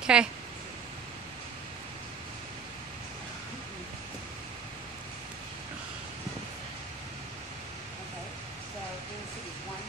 Okay. Okay, so in cities one,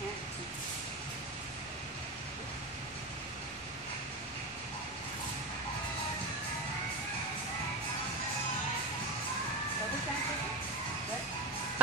parent,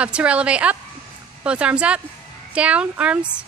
Up to releve, up. Both arms up. Down, arms.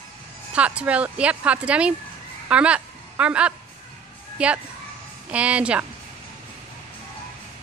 Pop to rel, yep, pop to dummy. Arm up, arm up. Yep. And jump.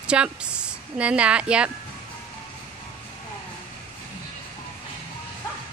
Jumps, and then that, yep.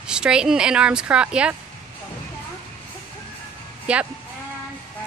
Straighten and arms cross, yep. Yep.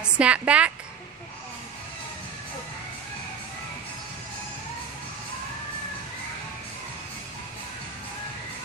Snap back.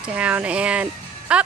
Down and up.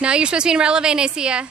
Now you're supposed to be in releve, Necia.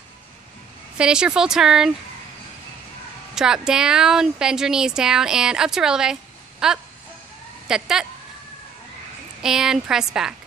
Finish your full turn. Drop down, bend your knees down, and up to releve. Up. Dat, dat. And press back.